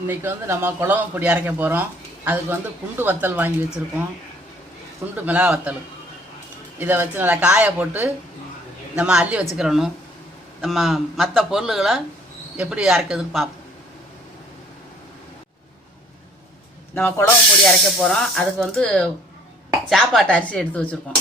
இன்றைக்கி வந்து நம்ம குழம்பு பொடி அரைக்க போகிறோம் அதுக்கு வந்து குண்டு வத்தல் வாங்கி வச்சுருக்கோம். குண்டு மிளகா வத்தல். இதை வச்சு நல்லா காய போட்டு நம்ம அள்ளி வச்சுக்கிறணும். நம்ம மற்ற பொருள்களை எப்படி அரைக்கிறதுன்னு பார்ப்போம். நம்ம குழம்பு பொடி அரைக்க போகிறோம் அதுக்கு வந்து சாப்பாட்டு அரிசி எடுத்து வச்சுருக்கோம்.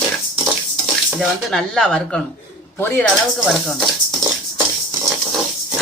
இதை வந்து நல்லா வறுக்கணும். பொரியிற அளவுக்கு வறுக்கணும்.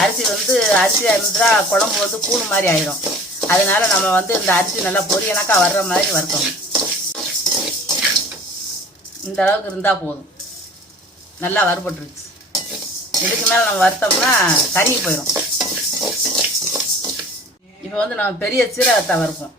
அரிசி வந்து அரிசியாக இருந்தால் குழம்பு வந்து கூணு மாதிரி ஆயிடும். அதனால நம்ம வந்து இந்த அரிசி நல்லா பொரியனாக்கா வர்ற மாதிரி வறுக்கணும். இந்த அளவுக்கு இருந்தால் போதும். நல்லா வறுபட்டுருச்சு. இதுக்கு மேலே நம்ம வறுத்தோம்னா கருகி போயிடும் இப்போ வந்து நம்ம பெரிய சீரகத்தை வறுப்போம்.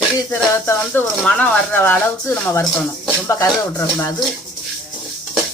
பெரிய சீரகத்தை வந்து ஒரு மனம் வர்ற அளவுக்கு நம்ம வறுக்கணும். ரொம்ப கருக விட்டுறக்கூடாது.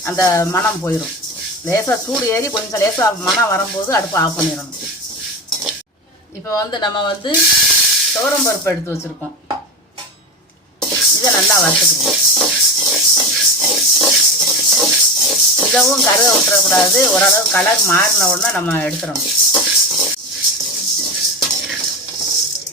அந்த மனம் போயிடும் லேசாக சூடு ஏறி கொஞ்சம் லேசாக மனம் வரும்போது அடுப்பை ஆஃப் பண்ணிடணும். இப்போ வந்து நம்ம வந்து துவரம் பருப்பு எடுத்து வச்சுருக்கோம். இதை நல்லா வறுத்துக்குவோம் இதவும் கருக விட்டுறக்கூடாது ஓரளவு கலர் மாறின உடனே நம்ம எடுத்துடணும்.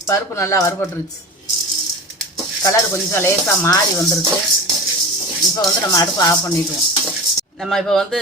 பருப்பு நல்லா வறுபட்டுருச்சு. கலர் கொஞ்சம் லேசாக மாறி வந்திருக்கு. இப்போ வந்து நம்ம அடுப்பை ஆஃப் பண்ணிக்குவோம் நம்ம இப்போ வந்து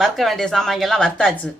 வறுக்க வேண்டிய சாமான்கள்லாம் வறுத்தாச்சு.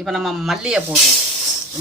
இப்போ நம்ம மல்லியை போடுவோம்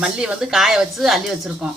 மல்லி வந்து காய வச்சு அள்ளி வச்சுருக்கோம்.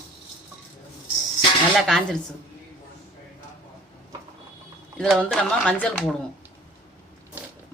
நல்லா காஞ்சிருச்சு. இதில் வந்து நம்ம மஞ்சள் போடுவோம்.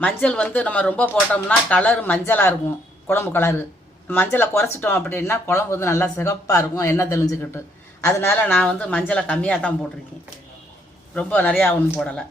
மஞ்சள் வந்து நம்ம ரொம்ப போட்டோம்னா கலர் மஞ்சளாக இருக்கும். குழம்பு கலரு மஞ்சளை குறைச்சிட்டோம் அப்படின்னா குழம்பு வந்து நல்லா சிகப்பாக இருக்கும் எண்ணெய் தெளிஞ்சுக்கிட்டு. அதனால நான் வந்து மஞ்சளை கம்மியாக தான் போட்டிருக்கேன். ரொம்ப நிறையா ஒன்றும் போடலை.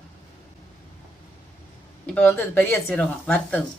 இப்போ வந்து இது பெரிய சீரகம் வறுத்தது.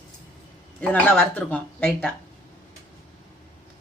இது நல்லா வறுத்துருக்கோம் லைட்டாக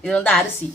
இது வந்து அரிசி.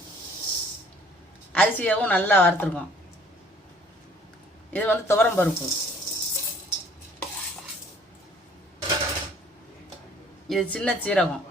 அரிசியவும் நல்லா வறுத்துருக்கோம். இது வந்து துவரம் பருப்பு. இது சின்ன சீரகம்.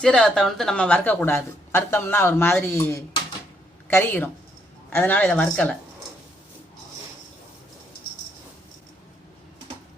சீரகத்தை வந்து நம்ம வறுக்கக்கூடாது. வறுத்தோம்னா ஒரு மாதிரி கருகிரும். அதனால் இதை வறுக்கலை.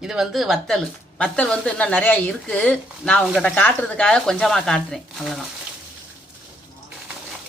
இது வந்து வத்தல். வத்தல் வந்து இன்னும் நிறையா இருக்குது நான் உங்கள்கிட்ட காட்டுறதுக்காக கொஞ்சமாக காட்டுறேன். அவ்வளோதான்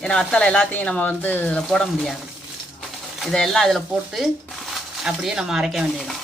ஏன்னா வத்தலை எல்லாத்தையும் நம்ம வந்து இதில் போட முடியாது. இதெல்லாம் இதில் போட்டு அப்படியே நம்ம அரைக்க வேண்டியதுதான்.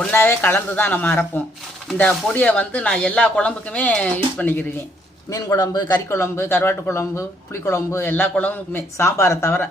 ஒன்றாவே கலந்து தான் நம்ம அரைப்போம். இந்த பொடியை வந்து நான் எல்லா குழம்புக்குமே யூஸ் பண்ணிக்கிருவேன் மீன் குழம்பு கறி குழம்பு கருவாட்டு குழம்பு புளிக்குழம்பு எல்லா குழம்புக்குமே. சாம்பாரை தவிர.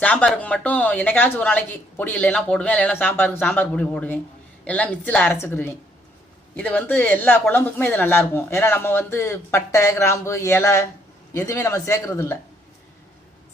சாம்பாருக்கு மட்டும் என்னைக்காச்சும் ஒரு நாளைக்கு பொடி இல்லைன்னா போடுவேன். இல்லைன்னா சாம்பாருக்கு சாம்பார் பொடி போடுவேன். எல்லாம் மிக்சியில் அரைச்சிக்கிடுவேன். இது வந்து எல்லா குழம்புக்குமே இது நல்லாயிருக்கும் ஏன்னா நம்ம வந்து பட்டை கிராம்பு இலை எதுவுமே நம்ம சேர்க்கறது இல்லை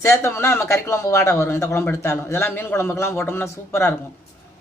சேர்த்தோம்னா நம்ம கறி குழம்பு வாடை வரும் இந்த குழம்பு எடுத்தாலும். இதெல்லாம் மீன் குழம்புக்கெல்லாம் போட்டோம்னா சூப்பராக இருக்கும்.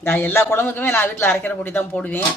நான் எல்லா குழம்புக்குமே நான் வீட்டில் அரைக்கிற பொடி தான் போடுவேன்.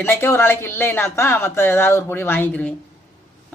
என்றைக்கே ஒரு நாளைக்கு இல்லைன்னா தான் மற்ற ஏதாவது ஒரு பொடி வாங்கிக்கிடுவேன்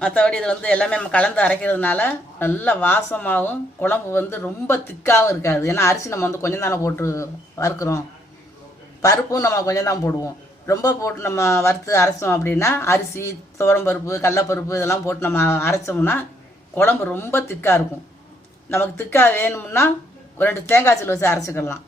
மற்றபடி இது வந்து எல்லாமே நம்ம கலந்து அரைக்கிறதுனால நல்ல வாசமாகவும் குழம்பு வந்து ரொம்ப திக்காகவும் இருக்காது. ஏன்னா அரிசி நம்ம வந்து கொஞ்சம் தானே போட்டு வறுக்கிறோம். பருப்பும் நம்ம கொஞ்சம் தான் போடுவோம். ரொம்ப போட்டு நம்ம வறுத்து அரைச்சோம் அப்படின்னா அரிசி துவரம்பருப்பு கடலப்பருப்பு இதெல்லாம் போட்டு நம்ம அரைச்சோம்னா குழம்பு ரொம்ப திக்காக இருக்கும். நமக்கு திக்காக வேணும்னா ஒரு ரெண்டு தேங்காய் சில்லு வச்சு அரைச்சிக்கிடலாம்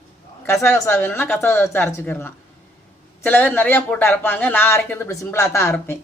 கசகசா வேணும்னா கசகசா வச்சு அரைச்சிக்கிடலாம் சில பேர் நிறையா போட்டு அரைப்பாங்க. நான் அரைக்கிறது இப்படி சிம்பிளாக தான் அரைப்பேன்.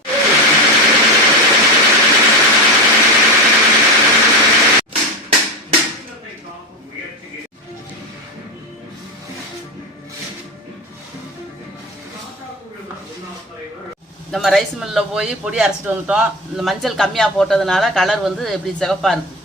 நம்ம ரைஸ் மில்லில் போய் பொடி அரைச்சிட்டு வந்துட்டோம். இந்த மஞ்சள் கம்மியாக போட்டதுனால கலர் வந்து இப்படி சிகப்பாக இருக்குது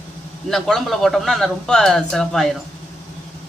இன்னும் குழம்புல போட்டோம்னா நான் ரொம்ப சிகப்பாயிரும்.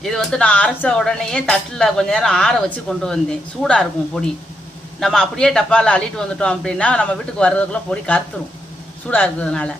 இது வந்து நான் அரைச்ச உடனேயே தட்டில் கொஞ்ச நேரம் ஆற வச்சு கொண்டு வந்தேன். சூடாக இருக்கும் பொடி. நம்ம அப்படியே டப்பாவில் அள்ளிட்டு வந்துட்டோம் அப்படின்னா நம்ம வீட்டுக்கு வர்றதுக்குள்ளே பொடி கருத்துரும். சூடாக இருக்கிறதுனால.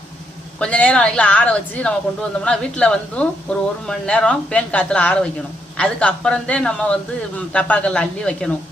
கொஞ்ச நேரம் வரைக்கும் ஆற வச்சு நம்ம கொண்டு வந்தோம்னா வீட்டில் வந்தும் ஒரு ஒரு மணி நேரம் பேன் காற்றுல ஆற வைக்கணும். அதுக்கு அப்புறந்தே நம்ம வந்து டப்பாக்கள் அள்ளி வைக்கணும்.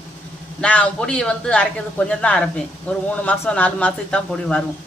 நான் பொடியை வந்து அரைக்கிறது கொஞ்சம் தான் அரைப்பேன். ஒரு மூணு மாதம் நாலு மாதத்துக்கு தான் பொடி வரும்.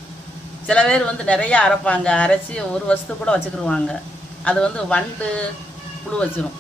சில பேர் வந்து நிறைய அரைப்பாங்க. அரைச்சி ஒரு வருஷத்துக்கு கூட வச்சுக்கிடுவாங்க அது வந்து வண்டு புழு வச்சிரும்.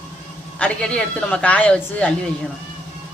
அடிக்கடி எடுத்து நம்ம காய வச்சு அள்ளி வைக்கணும்.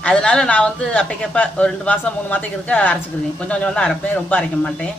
அதனால நான் வந்து அப்பைக்கப்ப ஒரு ரெண்டு மாதம் மூணு மாதத்துக்கு இருக்க அரைச்சிக்கிடுவேன் கொஞ்சம் கொஞ்சம் தான் அரைப்பேன். ரொம்ப அரைக்க மாட்டேன்.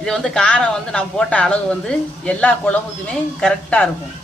இது வந்து காரம் வந்து நான் போட்ட அளவு வந்து எல்லா குழம்புக்குமே கரெக்டாக இருக்கும்.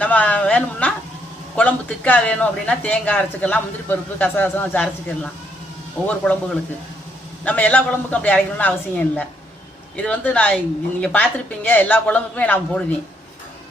நம்ம வேணும்னா குழம்பு திக்காக வேணும் அப்படின்னா தேங்காய் அரைச்சிக்கலாம் முந்திரி பருப்பு கசகசம் வச்சு அரைச்சிக்கிடலாம். ஒவ்வொரு குழம்புகளுக்கு. நம்ம எல்லா குழம்புக்கும் அப்படி அரைக்கணும்னு அவசியம் இல்லை. இது வந்து நான் நீங்கள் பார்த்துருப்பீங்க எல்லா குழம்புக்குமே நான் போடுவேன்.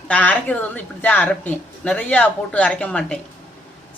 நான் அரைக்கிறது வந்து இப்படி தான் அரைப்பேன். நிறையா போட்டு அரைக்க மாட்டேன்.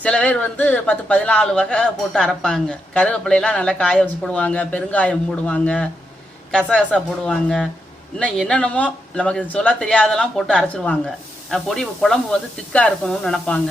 சில பேர் வந்து பத்து பதினாலு வகை போட்டு அரைப்பாங்க. கருவேப்பிலையெல்லாம் நல்லா காய வச்சு போடுவாங்க பெருங்காயம் போடுவாங்க கசகசா போடுவாங்க. இன்னும் என்னென்னமோ நமக்கு இது சொல்ல தெரியாதெல்லாம் போட்டு அரைச்சிருவாங்க. பொடி குழம்பு வந்து திக்காக இருக்கணும்னு நினைப்பாங்க.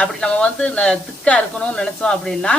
அப்படி நம்ம வந்து திக்காக இருக்கணும்னு நினச்சோம் அப்படின்னா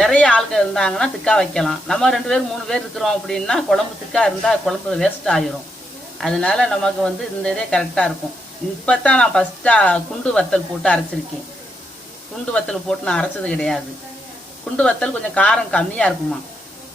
நிறைய ஆள்கள் இருந்தாங்கன்னா திக்காக வைக்கலாம். நம்ம ரெண்டு பேர் மூணு பேர் இருக்கிறோம் அப்படின்னா குழம்பு திக்காக இருந்தால் குழம்பு வேஸ்ட் ஆகிரும் அதனால நமக்கு வந்து இந்த இதே கரெக்டாக இருக்கும். இப்போ தான் நான் ஃபஸ்ட்டாக குண்டு வத்தல் போட்டு அரைச்சிருக்கேன். குண்டு வத்தல் போட்டு நான் அரைச்சது கிடையாது. குண்டு வத்தல் கொஞ்சம் காரம் கம்மியாக இருக்குமா?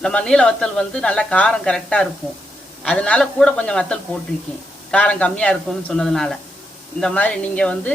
நம்ம நீல வத்தல் வந்து நல்லா காரம் கரெக்டாக இருக்கும். அதனால கூட கொஞ்சம் வத்தல் போட்டிருக்கேன். காரம் கம்மியாக இருக்கும்னு சொன்னதுனால. இந்த மாதிரி நீங்கள் வந்து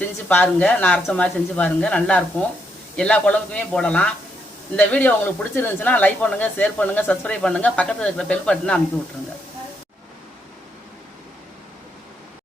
செஞ்சு பாருங்கள் நான் அரைச்ச மாதிரி செஞ்சு பாருங்கள் நல்லாயிருக்கும் எல்லா குழம்புக்குமே போடலாம். இந்த வீடியோ உங்களுக்கு பிடிச்சிருந்துச்சுன்னா லைக் பண்ணுங்கள் ஷேர் பண்ணுங்கள் சப்ஸ்கிரைப் பண்ணுங்கள் பக்கத்தில் இருக்கிற பெல் பட்டனை அமுக்கி விட்ருங்க